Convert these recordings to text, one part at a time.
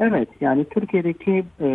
Evet, yani Türkiye'deki e,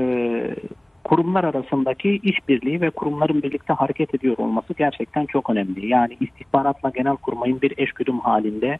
kurumlar arasındaki işbirliği ve kurumların birlikte hareket ediyor olması gerçekten çok önemli. Yani istihbaratla genel kurmayın bir eşgüdüm halinde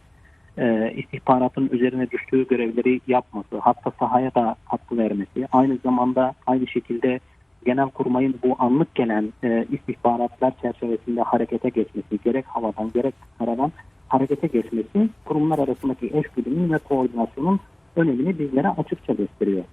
e, istihbaratın üzerine düştüğü görevleri yapması, hatta sahaya da katkı vermesi, aynı zamanda aynı şekilde genel kurmayın bu anlık gelen e, istihbaratlar çerçevesinde harekete geçmesi, gerek havadan gerek karadan harekete geçmesi kurumlar arasındaki eşgüdümün ve koordinasyonun önemini bizlere açıkça gösteriyor.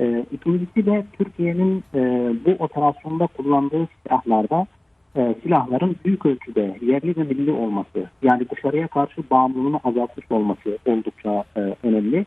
Ee, ikincisi de Türkiye'nin e, bu operasyonda kullandığı silahlarda e, silahların büyük ölçüde yerli ve milli olması, yani dışarıya karşı bağımlılığını azaltmış olması oldukça e, önemli.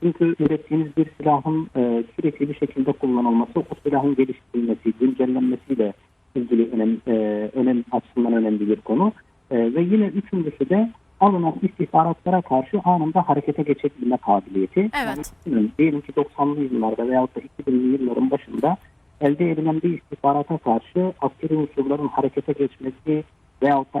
Çünkü ürettiğiniz bir silahın e, sürekli bir şekilde kullanılması, o silahın geliştirilmesi, güncellenmesiyle ilgili önem, e, önem açısından önemli bir konu. E, ve yine üçüncüsü de alınan istihbaratlara karşı anında harekete geçebilme kabiliyeti. Evet. Yani diyelim ki 90'lı yıllarda veyahut da 2000'li yılların başında elde edilen bir istihbarata karşı askeri unsurların harekete geçmesi veyahut da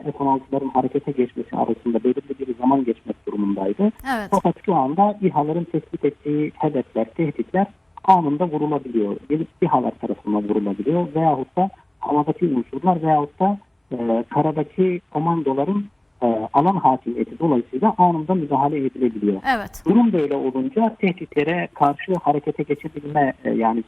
F-16'ların harekete geçmesi arasında belirli bir zaman geçmek durumundaydı. Evet. Fakat şu anda İHA'ların tespit ettiği hedefler, tehditler anında vurulabiliyor. Gelip İHA'lar tarafından vurulabiliyor veyahut da havadaki unsurlar veyahut da e, karadaki komandoların e, alan hakimiyeti dolayısıyla anında müdahale edilebiliyor. Evet. Durum böyle olunca tehditlere karşı harekete geçebilme e, yani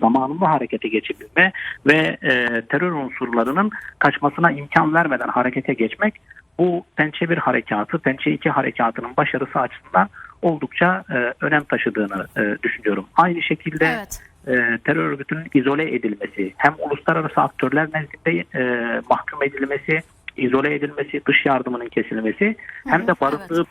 zamanında harekete geçebilme ve e, terör unsurlarının kaçmasına imkan vermeden harekete geçmek bu Pençe 1 harekatı, Pençe 2 harekatının başarısı açısından oldukça e, önem taşıdığını e, düşünüyorum. Aynı şekilde Evet. e, terör örgütünün izole edilmesi, hem uluslararası aktörler nezdinde e, mahkum edilmesi, izole edilmesi, dış yardımının kesilmesi, hem de barındığı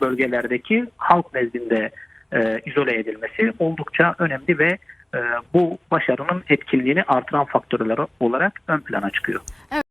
bölgelerdeki halk nezdinde e, izole edilmesi oldukça önemli ve e, bu başarının etkinliğini artıran faktörler olarak ön plana çıkıyor.